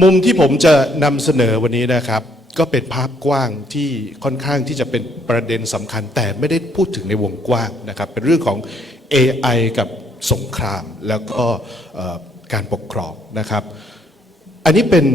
มุมที่ผมจะนำเสนอวันนี้นะครับ ก็เป็นภาพกว้างที่ค่อนข้างที่จะเป็นประเด็นสำคัญ แต่ไม่ได้พูดถึงในวงกว้างนะครับ เป็นเรื่องของ AI กับสงคราม แล้วก็การปกครองนะครับ อันนี้เป็น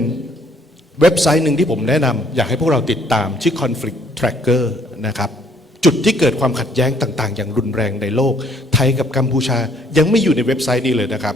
เว็บไซต์หนึ่งที่ผมแนะนำอยากให้พวกเราติดตามชื่อ conflict tracker นะครับจุดที่เกิดความขัดแย้งต่าง ๆ อย่างรุนแรงในโลก ไทยกับกัมพูชายังไม่อยู่ในเว็บไซต์นี้เลยนะครับ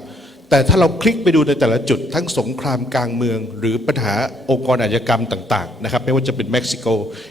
แต่ถ้าเราคลิกไปดูในแต่ละจุดทั้งสงครามกลางเมือง หรือปัญหาองค์กรอาชญากรรมต่างๆนะครับไม่ว่าจะเป็นเม็กซิโก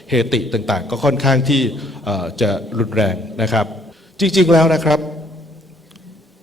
เฮติต่างๆ ก็ค่อนข้างที่จะรุนแรงนะครับ จริงๆแล้วนะครับ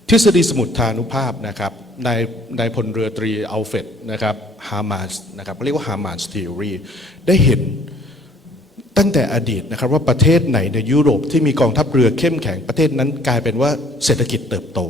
ทฤษฎีสมุทฐานุภาพนะครับในในพลเรือตรีอัลเฟดนะครับฮามาสนะครับเรียกว่าฮามาสทีอรีได้เห็นตั้งแต่อดีตนะครับว่าประเทศไหนในยุโรปที่มีกองทัพเรือเข้มแข็งประเทศนั้นกลายเป็นว่าเศรษฐกิจเติบโต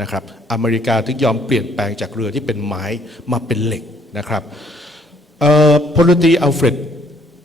นะครับอเมริกาถึงยอมเปลี่ยนแปลงจากเรือที่เป็นไม้มาเป็นเหล็กนะครับพลตรีอัลเฟรด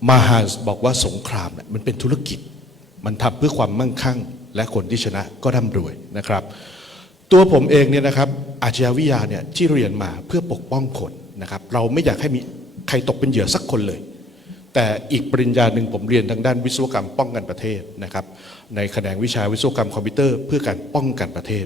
มาฮาสบอกว่าสงครามเนี่ยมันเป็นธุรกิจ มันทำเพื่อความมั่งคั่ง และคนที่ชนะก็ร่ำรวยนะครับ ตัวผมเองเนี่ยนะครับอาชญาวิทยาเนี่ยที่เรียนมาเพื่อปกป้องคนนะครับ เราไม่อยากให้มีใครตกเป็นเหยื่อสักคนเลย แต่อีกปริญญาหนึ่งผมเรียนทางด้านวิศวกรรมป้องกันประเทศนะครับ ในแขนงวิชาวิศวกรรมคอมพิวเตอร์ เพื่อการป้องกันประเทศ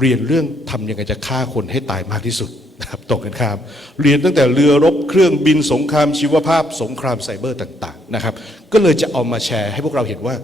เรียนเรื่องทำยังไงจะฆ่าคนให้ตายมากที่สุดนะครับตรงกันข้าม เรียนตั้งแต่เรือรบเครื่องบินสงครามชีวภาพ สงครามไซเบอร์ต่างๆนะครับก็เลยจะเอามาแชร์ให้พวกเราเห็นว่า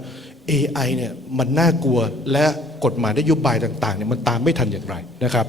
AI เนี่ยมันน่ากลัวและกฎหมายนโยบายต่างๆเนี่ยมันตามไม่ทันอย่างไรนะครับ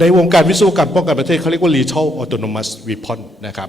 ในวงการวิศวกรรมป้องกันประเทศเขาเรียกว่า lethal autonomous weapon นะครับ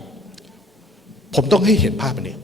ผมต้องให้เห็นภาพอันนี้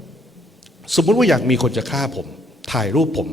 สมมุติว่าอยากมีคนจะฆ่าผม ถ่ายรูปผม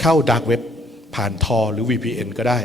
เข้าด a r k เว็บผ่านทอหรือ VPN ก็ได้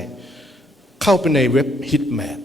เข้าไปในเว็บ Hitman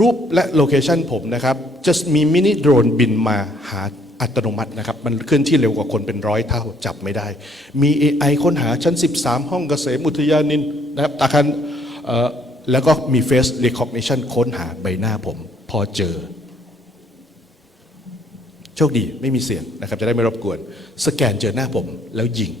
รูปและโลเคชันผมนะครับจะมีมินิโดรนบินมาหาอัตโนมัตินะครับ มันเคลื่อนที่เร็วกว่าคนเป็นร้อยเท่าจับไม่ได้ มี AI ค้นหาชั้น 13 ห้องเกษมอุทยานินนะครับอาคารแล้วก็มี Face Recognition ค้นหาใบหน้าผมพอเจอ โชคดีไม่มีเสียงนะครับ จะได้ไม่รบกวน สแกนเจอหน้าผมแล้วยิง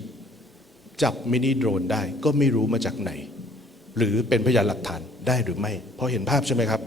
จับมินิโดรนได้ก็ไม่รู้มาจากไหน หรือเป็นพยานหลักฐานได้หรือไม่พอเห็นภาพใช่ไหมครับ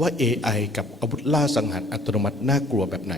ว่า AI กับอาวุธล่าสังหารอัตโนมัติน่ากลัวแบบไหน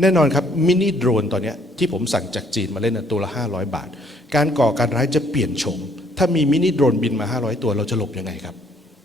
แน่นอนครับมินิโดรนตอนนี้ที่ผมสั่งจากจีนมาเล่นนะตัวละ 500 บาท การก่อการร้ายจะเปลี่ยนโฉมถ้ามีมินิโดรนบินมา 500 ตัวเราจะหลบยังไงครับ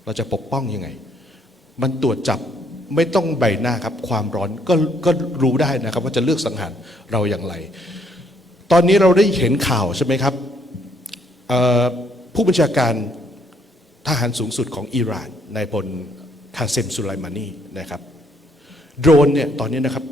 เราจะปกป้องยังไง มันตรวจจับไม่ต้องใบหน้าครับ ความร้อนก็ก็รู้ได้นะครับ ว่าจะเลือกสังหารเราอย่างไร ตอนนี้เราได้เห็นข่าวใช่ไหมครับผู้บัญชาการ ทหารสูงสุดของอิหร่านนายพลคาเซมสุไลมานีนะครับโดรนเนี่ยตอนนี้นะครับ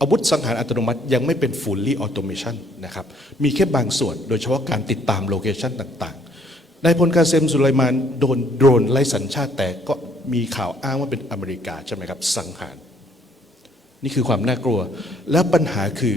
อาวุธสังหารอัตโนมัติยังไม่เป็น fully automation นะครับมีแค่บางส่วนโดยเฉพาะการติดตามโลเคชันต่างๆนายพลคาเซมสุไลมานโดนโดรนไร้สัญชาติแต่ก็มีข่าวอ้างว่าเป็นอเมริกาใช่ไหมครับสังหาร นี่คือความน่ากลัว และปัญหาคือ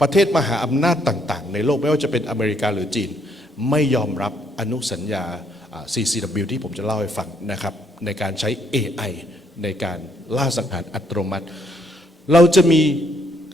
ประเทศมหาอำนาจต่าง ๆ ในโลกไม่ว่าจะเป็นอเมริกาหรือจีน ไม่ยอมรับอนุสัญญา CCW ที่ผมจะเล่าให้ฟังนะครับ ในการใช้ AI ในการล่าสังหารอัตโนมัติ เราจะมี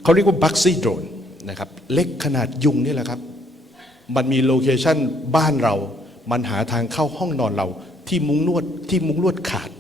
เขาเรียกว่าบัคซี่โดรนนะครับเล็กขนาดยุงนี่แหละครับ มันมีโลเคชันบ้านเรา มันหาทางเข้าห้องนอนเราที่มุ้งนวดที่มุ้งลวดขาด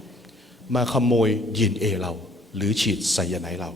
มาขโมยยีนเอเรา หรือฉีดไซยาไนเรา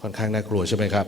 ค่อนข้างน่ากลัวใช่ไหมครับ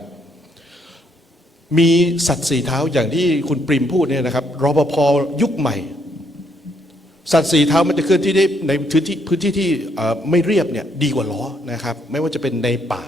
มีสัตว์สีเท้าอย่างที่คุณปริมพูดเนี่ยนะครับรปภยุคใหม่ สัตว์สีเท้ามันจะเคลื่อนที่ได้ในพื้นที่พื้นที่ที่ไม่เรียบเนี่ยดีกว่าล้อนะครับไม่ว่าจะเป็นในป่า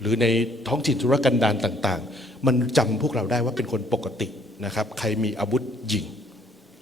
หรือในท้องถิ่นธุรกันดารต่างๆ มันจำพวกเราได้ว่าเป็นคนปกตินะครับใครมีอาวุธยิง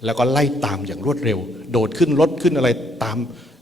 แล้วก็ไล่ตามอย่างรวดเร็ว โดดขึ้นรถขึ้นอะไรตาม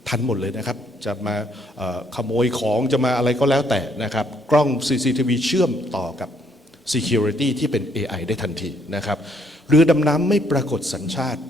ทันหมดเลยนะครับ จะมาขโมยของจะมาอะไรก็แล้วแต่นะครับ กล้อง CCTV เชื่อมต่อกับ Security ที่เป็น AI ได้ทันทีนะครับเรือดำน้ำไม่ปรากฏสัญชาติ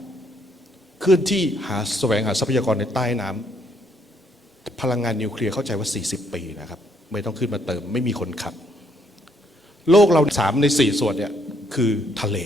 เคลื่อนที่หาแสวงหาทรัพยากรในใต้น้ำพลังงานนิวเคลียร์เข้าใจว่า 40 ปีนะครับ ไม่ต้องขึ้นมาเติมไม่มีคนขับ โลกเราสามในสี่ส่วนเนี่ยคือทะเล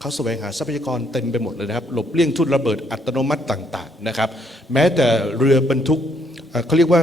เขาแสวงหาทรัพยากรเต็มไปหมดเลยนะครับ หลบเลี่ยงทุ่นระเบิดอัตโนมัติต่างๆนะครับ แม้แต่เรือบรรทุกเขาเรียกว่า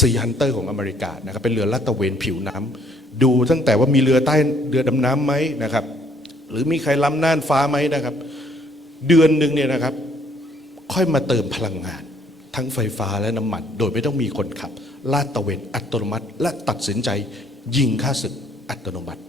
ซีฮันเตอร์ของอเมริกานะครับเป็นเรือลาดตระเวนผิวน้ำดูตั้งแต่ว่ามีเรือใต้เรือดำน้ำไหมนะครับ หรือมีใครล้ำน่านฟ้าไหมนะครับ เดือนหนึ่งเนี่ยนะครับ ค่อยมาเติมพลังงาน ทั้งไฟฟ้าและน้ำมัน โดยไม่ต้องมีคนขับ ลาดตระเวนอัตโนมัติ และตัดสินใจยิงฆ่าศึกอัตโนมัติ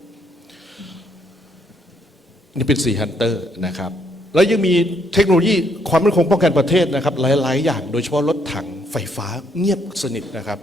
นี่เป็น4ฮันเตอร์นะครับ แล้วยังมีเทคโนโลยีความมั่นคงป้องกันประเทศนะครับ หลาย ๆ อย่าง โดยเฉพาะรถถังไฟฟ้าเงียบสนิทนะครับ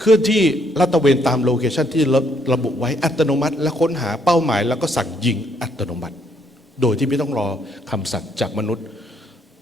เคลื่อนที่ลาดตระเวนตามโลเคชันที่ระระบุไว้อัตโนมัติ และค้นหาเป้าหมาย แล้วก็สั่งยิงอัตโนมัติ โดยที่ไม่ต้องรอคำสั่งจากมนุษย์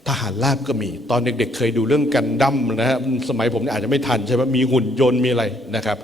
ทหารราบก็มี ตอนเด็กๆเคยดูเรื่องกันดั้มนะฮะสมัยผมนี่อาจจะไม่ทันใช่ไหมมีหุ่นยนต์มีอะไรนะครับ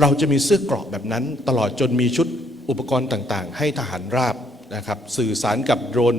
เราจะมีเสื้อกราะแบบนั้น ตลอดจนมีชุดอุปกรณ์ต่างๆ ให้ทหารราบนะครับ สื่อสารกับโดรน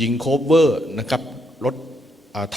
ยิงโคเวอร์นะครับรถ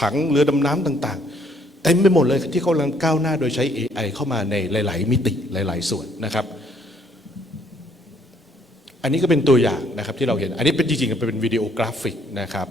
ถังเรือดำน้ำต่างๆเต็มไปหมดเลยที่เขากำลังก้าวหน้าโดยใช้ AI เข้ามาในหลาย ๆ มิติหลาย ๆ ส่วนนะครับ อันนี้ก็เป็นตัวอย่างนะครับที่เราเห็น อันนี้เป็นจริงๆเป็นวิดีโอกราฟิกนะครับ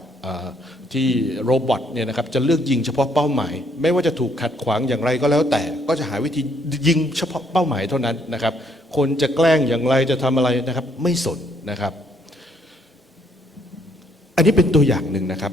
ที่โรบอทเนี่ยนะครับจะเลือกยิงเฉพาะเป้าหมาย ไม่ว่าจะถูกขัดขวางอย่างไรก็แล้วแต่ ก็จะหาวิธียิงเฉพาะเป้าหมายเท่านั้นนะครับ คนจะแกล้งอย่างไรจะทำอะไรนะครับ ไม่สนนะครับ อันนี้เป็นตัวอย่างหนึ่งนะครับ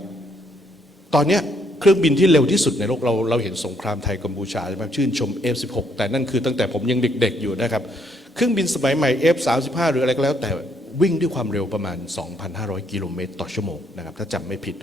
ตอนนี้เครื่องบินที่เร็วที่สุดในโลกเราเราเห็นสงครามไทยกัมพูชาใช่ไหมชื่นชม F16 แต่นั่นคือตั้งแต่ผมยังเด็ก ๆ อยู่นะครับ เครื่องบินสมัยใหม่ F35 หรืออะไรก็แล้ว แต่วิ่งด้วยความเร็วประมาณ 2,500 กิโลเมตรต่อชั่วโมงนะครับถ้าจำไม่ผิด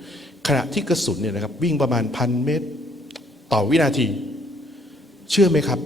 ขณะที่กระสุนเนี่ยนะครับวิ่งประมาณพันเมตรต่อวินาที เชื่อไหมครับ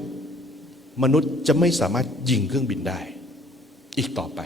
มนุษย์จะไม่สามารถยิงเครื่องบินได้ อีกต่อไป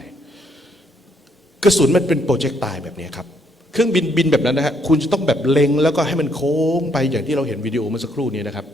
กระสุนมันเป็นโปรเจกต์ตายแบบนี้ครับเครื่องบินบินแบบนั้นนะฮะ คุณจะต้องแบบเล็งแล้วก็ให้มันโค้งไปอย่างที่เราเห็นวิดีโอเมื่อสักครู่นี้นะครับ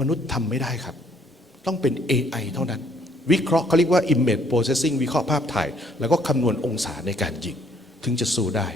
มนุษย์ทำไม่ได้ครับ ต้องเป็น AI เท่านั้น วิเคราะห์เขาเรียกว่า image processing วิเคราะห์ภาพถ่าย แล้วก็คำนวณองศาในการยิง ถึงจะสู้ได้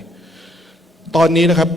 ตอนนี้นะครับ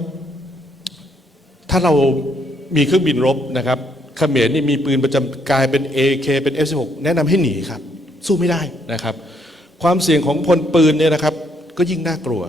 ถ้าเรามีเครื่องบินรบนะครับเขมรนี่มีปืนประจำกายเป็น AK เป็น F16 แนะนำให้หนีครับ สู้ไม่ได้นะครับ ความเสี่ยงของพลปืนเนี่ยนะครับ ก็ยิ่งน่ากลัว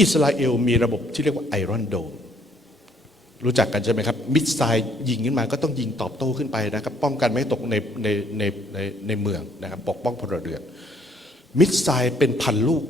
อิสราเอลมีระบบที่เรียกว่าไอรอนโดม รู้จักกันใช่ไหมครับ มิสไซล์ยิงขึ้นมาก็ต้องยิงตอบโต้ขึ้นไปนะครับ ป้องกันไม่ให้ตกในในในในในเมืองนะครับปกป้องพลเรือน มิสไซล์เป็นพันลูก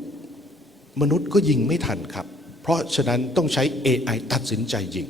มนุษย์ก็ยิงไม่ทันครับ เพราะฉะนั้นต้องใช้ AI ตัดสินใจยิง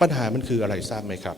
ปัญหามันคืออะไรทราบไหมครับ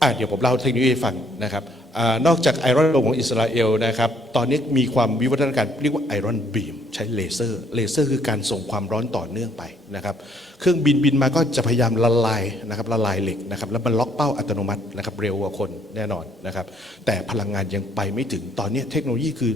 อะเดี๋ยวผมเล่าเทคโนโลยีฟังนะครับ อนอกจากไอรอนโดมของอิสราเอลนะครับ ตอนนี้มีความวิวัฒนาการเรียกว่าไอรอนบีมใช้เลเซอร์ เลเซอร์คือการส่งความร้อนต่อเนื่องไปนะครับ เครื่องบินบินมาก็จะพยายามละลายนะครับละลายเหล็กนะครับ แล้วมันล็อกเป้าอัตโนมัตินะครับเร็วกว่าคนแน่นอนนะครับ แต่พลังงานยังไปไม่ถึง ตอนนี้เทคโนโลยีคือ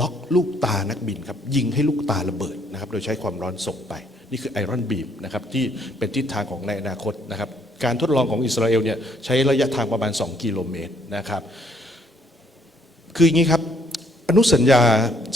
ล็อกลูกตานักบินครับยิงให้ลูกตาระเบิดนะครับ โดยใช้ความร้อนส่งไป นี่คือไอรอนบีมนะครับที่เป็นทิศทางของในอนาคตนะครับ การทดลองของอิสราเอลเนี่ยใช้ระยะทางประมาณ 2 กิโลเมตรนะครับ คืออย่างนี้ครับอนุสัญญา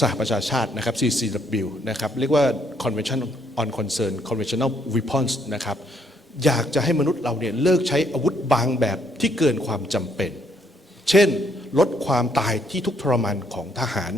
สหประชาชาตินะครับ CCW นะครับเรียกว่า Convention on Concern Conventional Weapons นะครับอยากจะให้มนุษย์เราเนี่ยเลิกใช้อาวุธบางแบบที่เกินความจำเป็น เช่น ลดความตายที่ทุกทรมานของทหาร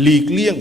หลีกเลี่ยง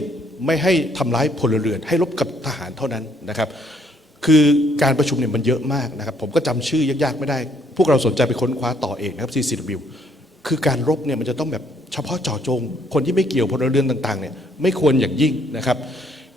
ไม่ให้ทำร้ายพลเรือน ให้รบกับทหารเท่านั้นนะครับ คือการประชุมเนี่ยมันเยอะมากนะครับ ผมก็จำชื่อยากๆไม่ได้ พวกเราสนใจไปค้นคว้าต่อเองนะครับ CCW คือการรบเนี่ยมันจะต้องแบบเฉพาะเจาะจง คนที่ไม่เกี่ยวพลเรือนต่างๆเนี่ยไม่ควรอย่างยิ่งนะครับ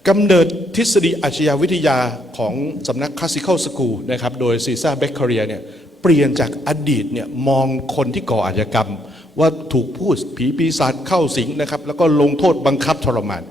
กำเนิดทฤษฎีอาชญาวิทยาของสำนัก Classical School นะครับโดยซีซ่าเบคเคเรียเนี่ยเปลี่ยนจากอดีตเนี่ยมองคนที่ก่ออาชญากรรม ว่าถูกพูดผีปีศาจเข้าสิงนะครับแล้วก็ลงโทษบังคับทรมาน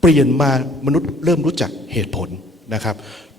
เปลี่ยนมามนุษย์เริ่มรู้จักเหตุผล นะครับ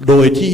โดยที่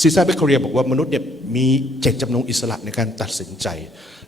ซีซ่าเบคเคเรียบอกว่ามนุษย์เนี่ยมีเจตจำนงอิสระในการตัดสินใจ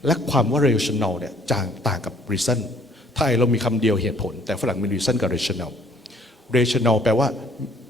และความว่า rational เนี่ยจางต่างกับ reason ไทยเรามีคำเดียวเหตุผล แต่ฝรั่งมี reason กับ rational rational แปลว่า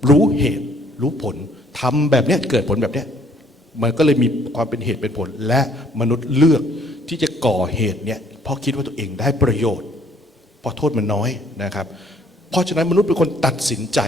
รู้เหตุรู้ผลทำแบบนี้เกิดผลแบบนี้มันก็เลยมีความเป็นเหตุเป็นผล และมนุษย์เลือกที่จะก่อเหตุเนี่ยเพราะคิดว่าตัวเองได้ประโยชน์เพราะโทษมันน้อยนะครับ เพราะฉะนั้นมนุษย์เป็นคนตัดสินใจ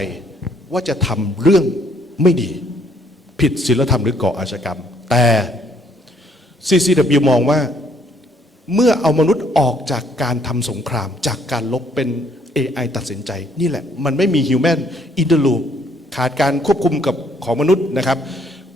ว่าจะทำเรื่องไม่ดี ผิดศีลธรรมหรือก่ออาชญากรรม แต่ CCW มองว่าเมื่อเอามนุษย์ออกจากการทำสงคราม จากการลบเป็น AI ตัดสินใจ นี่แหละ มันไม่มี Human in the loop ขาดการควบคุมกับของมนุษย์นะครับ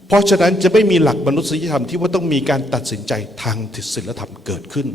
เพราะฉะนั้นจะไม่มีหลักมนุษยธรรมที่ว่าต้องมีการตัดสินใจทางศีลธรรมเกิดขึ้น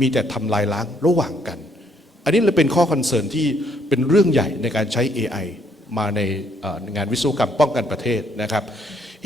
มีแต่ทำลายล้างระหว่างกัน อันนี้เลยเป็นข้อคอนเซิร์นที่เป็นเรื่องใหญ่ในการใช้ AI มาในงานวิศวกรรมป้องกันประเทศนะครับ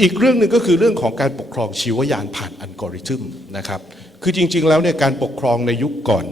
อีกเรื่องหนึ่งก็คือเรื่องของการปกครองชีวยานผ่านอัลกอริทึมนะครับ คือจริง ๆ แล้วเนี่ยการปกครองในยุคก่อน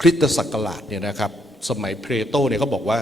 คริสตศักราชเนี่ยนะครับสมัยเพลโตเนี่ยเขาบอกว่า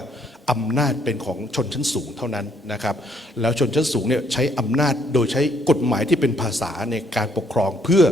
อำนาจเป็นของชนชั้นสูงเท่านั้นนะครับแล้วชนชั้นสูงเนี่ยใช้อำนาจโดยใช้กฎหมายที่เป็นภาษาในการปกครองเพื่อ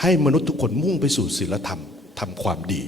ให้มนุษย์ทุกคนมุ่งไปสู่ศีลธรรมทำความดี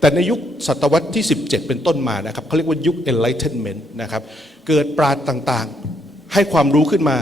แต่ในยุคศตวรรษที่ 17 เป็นต้นมานะครับเขาเรียกว่ายุค enlightenment นะครับเกิดปราดต่างๆ ให้ความรู้ขึ้นมา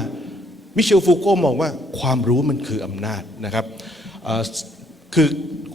มิเชลฟูโก้มองว่าความรู้มันคืออำนาจนะครับคือ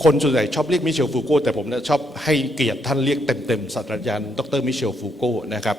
คนส่วนใหญ่ชอบเรียกมิเชลฟูโก้แต่ผมเนี่ยชอบให้เกียรติท่านเรียกเต็มๆศาสตราจารย์ดรมิเชลฟูโก้นะครับ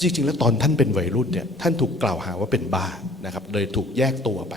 จริงๆ แล้วตอนท่านเป็นวัยรุ่นเนี่ยท่านถูกกล่าวหาว่าเป็นบ้านะครับเลยถูกแยกตัวไป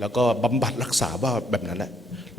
แล้วก็บำบัดรักษาว่าแบบนั้นแหละ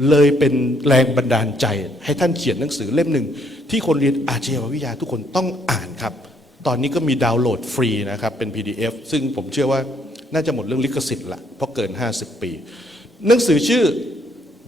เลยเป็นแรงบันดาลใจ ให้ท่านเขียนหนังสือเล่มหนึ่ง ที่คนเรียนอาชีววิทยาทุกคนต้องอ่านครับ ตอนนี้ก็มีดาวน์โหลดฟรีนะครับ เป็น PDF ซึ่งผมเชื่อว่าน่าจะหมดเรื่องลิขสิทธิ์ละเพราะเกิน 50 ปี หนังสือชื่อ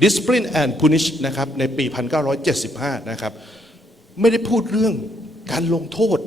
Discipline and Punish นะครับในปี 1975 นะครับ ไม่ได้พูดเรื่องการลงโทษ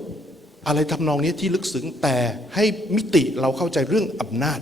อะไรทำนองนี้ที่ลึกซึ้งแต่ให้มิติเราเข้าใจเรื่องอำนาจ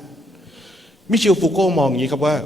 มิเชลฟูโกมองอย่างนี้ครับว่า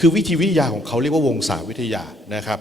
คือวิธีวิทยาของเขาเรียกว่าวงศาวิทยานะครับ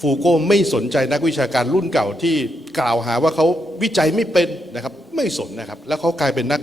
ฟูโก้ไม่สนใจนักวิชาการรุ่นเก่าที่กล่าวหาว่าเขาวิจัยไม่เป็นนะครับไม่สนนะครับ แล้วเขากลายเป็นนัก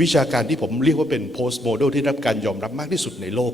วิชาการที่ผมเรียกว่าเป็น post model ที่รับการยอมรับมากที่สุดในโลก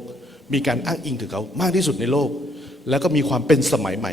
มีการอ้างอิงถึงเขามากที่สุดในโลก แล้วก็มีความเป็นสมัยใหม่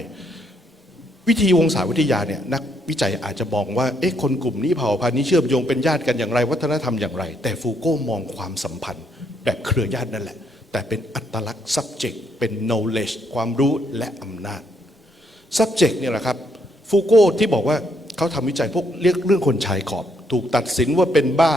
วิธีวงศาวิทยาเนี่ยนักวิจัยอาจจะมองว่าเอ๊ะคนกลุ่มนี้เผ่าพันธุ์นี้เชื่อมโยงเป็นญาติกันอย่างไร วัฒนธรรมอย่างไร แต่ฟูโก้มองความสัมพันธ์แบบเครือญาตินั่นแหละ แต่เป็นอัตลักษณ์ subject เป็น knowledge ความรู้และอำนาจ subject เนี่ยแหละครับฟูโก้ที่บอกว่าเขาทำวิจัยพวกเรียกเรื่องคนชายขอบ ถูกตัดสินว่าเป็นบ้า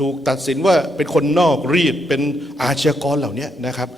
ถูกตัดสินว่าเป็นคนนอกรีด เป็นอาชญากรเหล่านี้นะครับ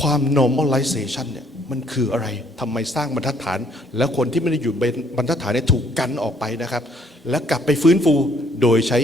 ความ normalization เนี่ยมันคืออะไรทำไมสร้างบรรทัดฐาน แล้วคนที่ไม่ได้อยู่บนบรรทัดฐานเนี่ยถูกกันออกไปนะครับ แล้วกลับไปฟื้นฟูโดยใช้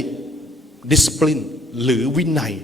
discipline หรือวินัย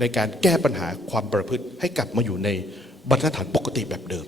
ในการแก้ปัญหาความประพฤติให้กลับมาอยู่ในบรรทัดฐานปกติแบบเดิม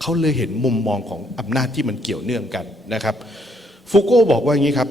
เขาเลยเห็นมุมมองของอำนาจที่มันเกี่ยวเนื่องกันนะครับฟูโก้บอกว่าอย่างนี้ครับ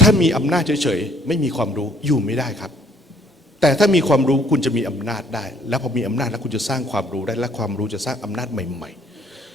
ถ้ามีอำนาจเฉยๆ ไม่มีความรู้อยู่ไม่ได้ครับ แต่ถ้ามีความรู้คุณจะมีอำนาจได้ แล้วพอมีอำนาจแล้วคุณจะสร้างความรู้ได้และความรู้จะสร้างอำนาจใหม่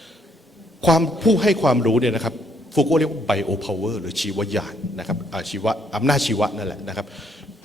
ๆ ความผู้ให้ความรู้เนี่ยนะครับฟูโก้เรียกว่าไบโอพาวเวอร์หรือชีวยานนะครับอาชีวะอำนาจชีวะนั่นแหละนะครับ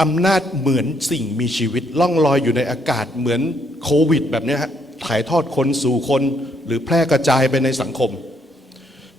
อำนาจเหมือนสิ่งมีชีวิต ล่องลอยอยู่ในอากาศเหมือนโควิด แบบนี้ฮะถ่ายทอดคนสู่คน หรือแพร่กระจายไปในสังคม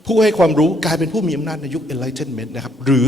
ผู้ให้ความรู้กลายเป็นผู้มีอำนาจในยุค enlightenment นะครับหรือ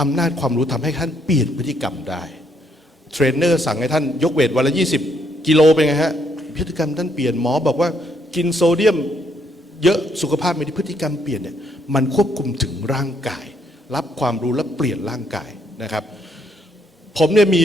อำนาจความรู้ทำให้ท่านเปลี่ยนพฤติกรรมได้ เทรนเนอร์สั่งให้ท่านยกเวทวันละ 20 กิโลเป็นไงฮะพฤติกรรมท่านเปลี่ยนหมอบอกว่ากินโซเดียมเยอะสุขภาพไม่ดีพฤติกรรมเปลี่ยนเนี่ยมันควบคุมถึงร่างกาย รับความรู้และเปลี่ยนร่างกายนะครับ ผมเนี่ยมี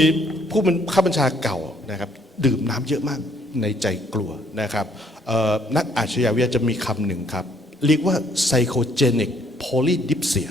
ผู้บัญข้าบัญชาเก่านะครับ ดื่มน้ำเยอะมากในใจกลัวนะครับนักอาชญาวิทยาจะมีคำหนึ่งครับ เรียกว่า psychogenic polydipsia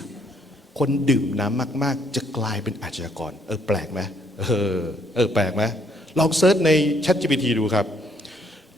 คนดื่มน้ำมาก ๆ จะกลายเป็นอาชญากร เออแปลกไหมเออเออแปลกไหมลองเซิร์ชใน ChatGPT ดูครับ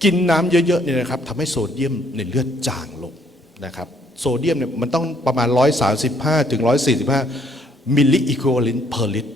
กินน้ำเยอะ ๆ เนี่ยนะครับทำให้โซเดียมในเลือดจางลงนะครับ โซเดียมเนี่ยมันต้องประมาณ 135 ถึง 145 มิลลิอิควอเลนต์เพอร์ลิต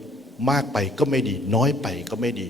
มากไปก็ไม่ดี น้อยไปก็ไม่ดี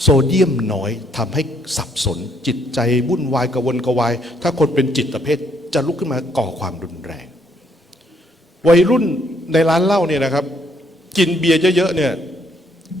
โซเดียมน้อยทำให้สับสนจิตใจวุ่นวายกระวนกระวาย ถ้าคนเป็นจิตเภทจะลุกขึ้นมาก่อความรุนแรง วัยรุ่นในร้านเหล้าเนี่ยนะครับ กินเบียร์เยอะๆเนี่ย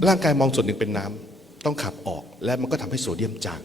ร่างกายมองส่วนหนึ่งเป็นน้ำต้องขับออกและมันก็ทำให้โซเดียมจาง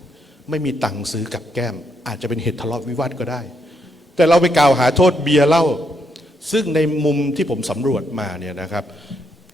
ไม่มีตังค์ซื้อกับแก้ม อาจจะเป็นเหตุทะเลาะวิวาทก็ได้ แต่เราไปกล่าวหาโทษเบียร์เหล้าซึ่งในมุมที่ผมสำรวจมาเนี่ยนะครับ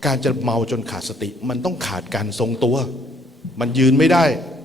การจะเมาจนขาดสติ มันต้องขาดการทรงตัว มันยืนไม่ได้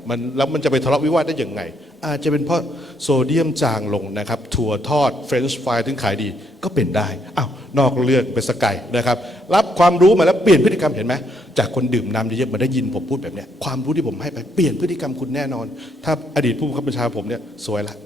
มันแล้วมันจะไปทะเลาะวิวาทได้อยังไง อาจจะเป็นเพราะโซเดียมจางลงนะครับ ถั่วทอดเฟรนช์ฟรายถึงขายดีก็เป็นได้อ้าวนอกเรื่องเป็นสกายนะครับ รับความรู้มาแล้วเปลี่ยนพฤติกรรมเห็นไหมจากคนดื่มน้ำเยอะๆมาได้ยินผมพูดแบบนี้ความรู้ที่ผมให้ไปเปลี่ยนพฤติกรรมคุณแน่นอน ถ้าอดีตผู้บังคับบัญชาผมเนี่ยสวยละ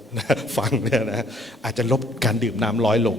ฟังเนี่ยนะอาจจะลดการดื่มน้ำร้อยลง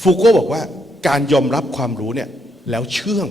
ฟูโก้บอกว่าการยอมรับความรู้เนี่ย แล้วเชื่อง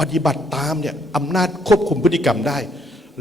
ปฏิบัติตามเนี่ยอำนาจควบคุมพฤติกรรมได้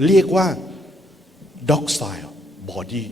เรียกว่า docile body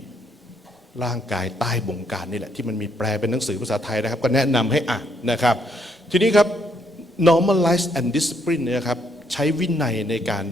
ร่างกายใต้บงการนี่แหละ ที่มันมีแปลเป็นหนังสือภาษาไทยนะครับ ก็แนะนำให้อ่านนะครับ ทีนี้ครับ normalize and discipline เนี่ยนะครับใช้วินัยในการ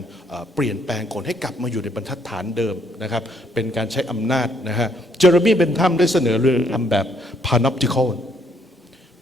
เปลี่ยนแปลงคนให้กลับมาอยู่ในบรรทัดฐานเดิมนะครับ เป็นการใช้อำนาจนะฮะเจอร์มีเบนทัมได้เสนอเรื่องทำแบบ panoptical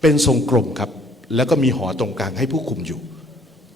เป็นทรงกลมครับ แล้วก็มีหอตรงกลางให้ผู้คุมอยู่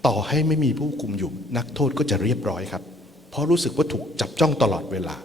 ต่อให้ไม่มีผู้คุมอยู่ นักโทษก็จะเรียบร้อยครับ เพราะรู้สึกว่าถูกจับจ้องตลอดเวลา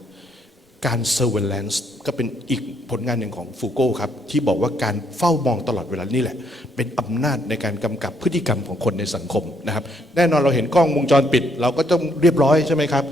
การ surveillance ก็เป็นอีกผลงานหนึ่งของฟูโก้ครับ ที่บอกว่าการเฝ้ามองตลอดเวลานี่แหละ เป็นอำนาจในการกำกับพฤติกรรมของคนในสังคมนะครับ แน่นอนเราเห็นกล้องวงจรปิด เราก็ต้องเรียบร้อยใช่ไหมครับ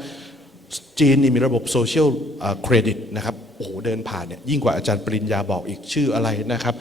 จีนนี่มีระบบโซเชียลเครดิตนะครับ โอ้โหเดินผ่านเนี่ยยิ่งกว่าอาจารย์ปริญญาบอกอีกชื่ออะไรนะครับ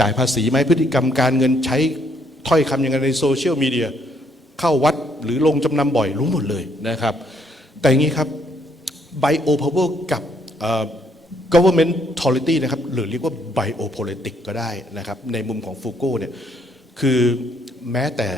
จ่ายภาษีไหมพฤติกรรมการเงินใช้ถ้อยคำยังไงในโซเชียลมีเดียเข้าวัดหรือลงจำนำบ่อยรู้หมดเลยนะครับ แต่อย่างนี้ครับ biopower กับเอ่อ government authority นะครับหรือเรียกว่า biopolitic ก็ได้นะครับในมุมของฟูโก้เนี่ยคือแม้แต่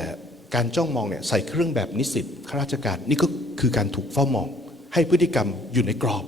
การจ้องมองเนี่ยใส่เครื่องแบบนิสิตข้าราชการนี่ก็คือการถูกเฝ้ามอง ให้พฤติกรรมอยู่ในกรอบ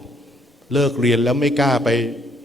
เลิกเรียนแล้วไม่กล้าไป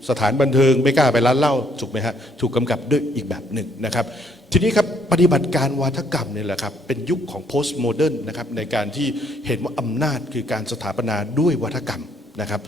สถานบันเทิง ไม่กล้าไปร้านเหล้าถูกไหมฮะถูกกำกับด้วยอีกแบบหนึ่งนะครับ ทีนี้ครับปฏิบัติการวาทกรรมเนี่ยแหละครับเป็นยุคของ post modern นนะครับในการที่เห็นว่าอำนาจคือการสถาปนาด้วยวาทกรรมนะครับ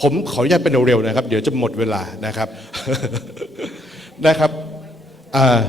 ผมขออนุญาตเป็นเร็วๆนะครับ เดี๋ยวจะหมดเวลานะครับนะครับอ่า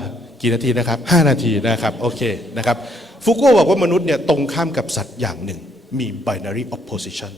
กี่นาทีนะครับ 5 นาทีนะครับโอเคนะครับฟูโก้บอกว่ามนุษย์เนี่ยตรงข้ามกับสัตว์อย่างหนึ่งมี binary opposition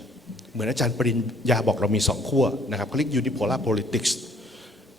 เหมือนอาจารย์ปริญญาบอกเรามีสองขั้วนะครับเขาเรียก unipolar politics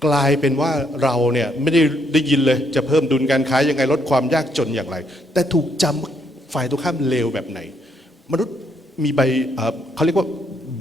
กลายเป็นว่าเราเนี่ยไม่ได้ได้ยินเลยจะเพิ่มดุลการค้ายังไงลดความยากจนอย่างไร แต่ถูกจำว่าฝ่ายตรงข้ามเลวแบบไหน มนุษย์มีใบเอ่อเขาเรียกว่า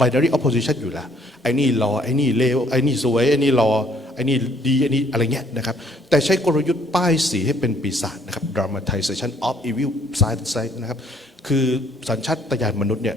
binary opposition อยู่แล้วไอ้นี่รอไอ้นี่เลวไอ้นี่สวยไอ้นี่รอไอ้นี่ดีไอ้นี่อะไรเงี้ยนะครับ แต่ใช้กลยุทธ์ป้ายสีให้เป็นปีศาจนะครับ dramatization of evil side side นะครับ คือสัญชาตญาณมนุษย์เนี่ย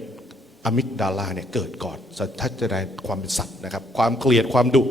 อะมิกดาลาเนี่ยเกิดก่อนสัญชาตญาณความเป็นสัตว์นะครับ ความเกลียดความดุ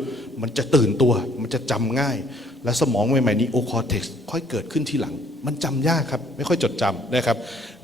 มันจะตื่นตัว มันจะจำง่าย และสมองใหม่ๆนี้โอคอเท็กซ์ค่อยเกิดขึ้นทีหลัง มันจำยากครับ ไม่ค่อยจดจำนะครับ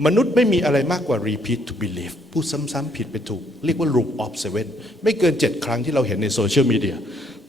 มนุษย์ไม่มีอะไรมากกว่า repeat to believe พูดซ้ำๆผิดไปถูก เรียกว่า loop of seven ไม่เกิน 7 ครั้งที่เราเห็นในโซเชียลมีเดีย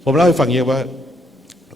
ผมเล่าให้ฟังอย่างนี้ว่า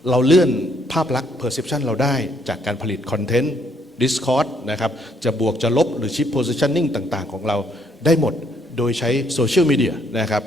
เราเลื่อนภาพลักษณ์ perception เราได้จากการผลิตคอนเทนต์ Discord นะครับจะบวกจะลบหรือ shift positioning ต่าง ๆ ของเรา ได้หมดโดยใช้โซเชียลมีเดียนะครับ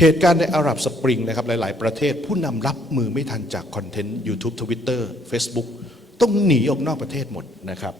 เหตุการณ์ในอาหรับสปริงนะครับหลาย ๆ ประเทศผู้นำรับมือไม่ทันจากคอนเทนต์ YouTube Twitter Facebook ต้องหนีออกนอกประเทศหมดนะครับ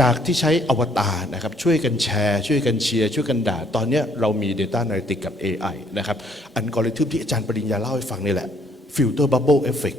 จากที่ใช้อวตารนะครับช่วยกันแชร์ ช่วยกันเชียร์ ช่วยกันด่า ตอนนี้เรามี Data Analytics กับ AI นะครับอัลกริทึมที่อาจารย์ปริญญาเล่าให้ฟังนี่แหละ Filter Bubble Effect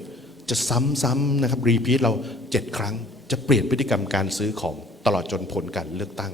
จะซ้ำๆนะครับรีพีทเรา 7 ครั้งจะเปลี่ยนพฤติกรรมการซื้อของ ตลอดจนผลการเลือกตั้ง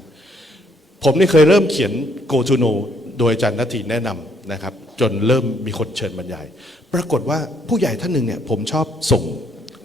ผมนี่เคยเริ่มเขียน Go to Know โดยอาจารย์นาทีแนะนำนะครับ จนเริ่มมีคนเชิญบรรยาย ปรากฏว่าผู้ใหญ่ท่านหนึ่งเนี่ยผมชอบส่ง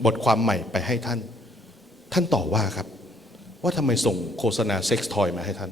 บทความใหม่ไปให้ท่าน ท่านต่อว่าครับ ว่าทำไมส่งโฆษณาเซ็กซ์ทอยมาให้ท่าน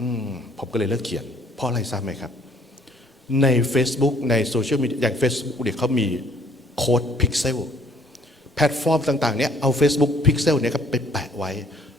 อืมผมก็เลยเลิกเขียน เพราะอะไรทราบไหมครับ ใน Facebook ในโซเชียลมีเดียอย่าง Facebook เนี่ยเขามีโค้ดพิกเซลแพลตฟอร์มต่างๆเนี่ยเอา Facebook Pixel เนี่ยครับไปแปะ ไว้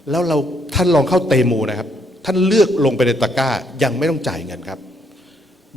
แล้วเราท่านลองเข้าเตมูนะครับ ท่านเลือกลงไปในตะกร้ายังไม่ต้องจ่ายเงินครับ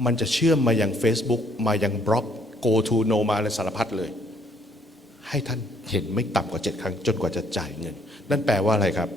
มันจะเชื่อมมายัง Facebook มายังบล็อก Go to No มาอะไรสารพัดเลย ให้ท่านเห็นไม่ต่ำกว่า 7 ครั้ง จนกว่าจะจ่ายเงิน นั่นแปลว่าอะไรครับ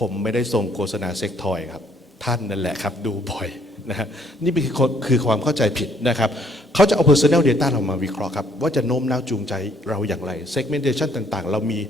ผมไม่ได้ส่งโฆษณาเซ็กทอยครับ ท่านนั่นแหละครับ ดูบ่อยนะฮะนี่เป็นคือคือความเข้าใจผิดนะครับ เขาจะเอา personal data เรามาวิเคราะห์ครับ ว่าจะโน้มน้าวจูงใจเราอย่างไร segmentation ต่างๆ เรามี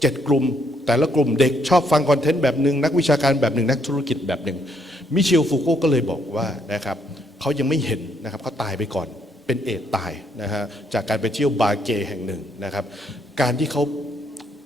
เจ็ดกลุ่ม แต่ละกลุ่มเด็กชอบฟังคอนเทนต์แบบหนึ่งนักวิชาการแบบหนึ่งนักธุรกิจแบบหนึ่งมิเชลฟูโกก็เลยบอกว่านะครับเขายังไม่เห็นนะครับเขาตายไปก่อนเป็นเอดตายนะฮะจากการไปเที่ยวบาร์เกแห่งหนึ่งนะครับ การที่เขา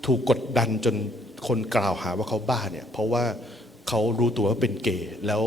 ถูกกดดันจนคนกล่าวหาว่าเขาบ้าเนี่ยเพราะว่าเขารู้ตัวว่าเป็นเกย์แล้ว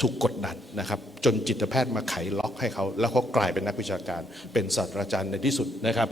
ถูกกดดันนะครับ จนจิตแพทย์มาไขล็อกให้เขา แล้วเขากลายเป็นนักวิชาการ เป็นศาสตราจารย์ในที่สุดนะครับ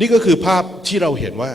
นี่ก็คือภาพที่เราเห็นว่า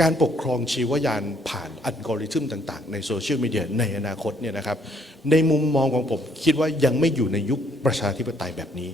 การปกครองชีวยานผ่านอัลกอริทึมต่างๆ ในโซเชียลมีเดียในอนาคตเนี่ยนะครับในมุมมองของผมคิดว่ายังไม่อยู่ในยุคประชาธิปไตยแบบนี้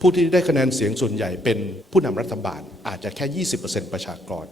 ผู้ที่ได้คะแนนเสียงส่วนใหญ่เป็นผู้นำรัฐบาลอาจจะแค่ 20%ประชากร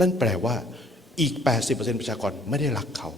นั่นแปลว่าอีก 80%ประชากรไม่ได้รักเขา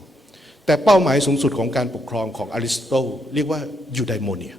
แต่เป้าหมายสูงสุดของการปกครองของอริสโตเรียกว่ายูไดโมเนีย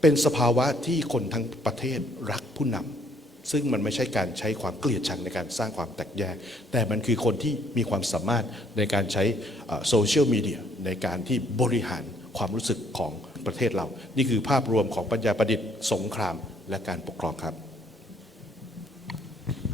เป็นสภาวะที่คนทั้งประเทศรักผู้น ซึ่งมันไม่ใช่การใช้ความเกลียดชังในการสร้างความแตกแยก แต่มันคือคนที่มีความสามารถในการใช้โซเชียลมีเดียในการที่บริหารความรู้สึกของประเทศเรา นี่คือภาพรวมของปัญญาประดิษฐ์สงครามและการปกครองครับ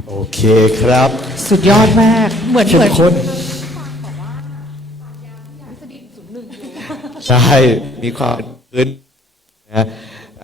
โอเคครับ สุดยอดมาก เหมือนเข้เหมมือนข้นใช่ มีความอื่นนะ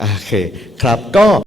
โอเค ครับก็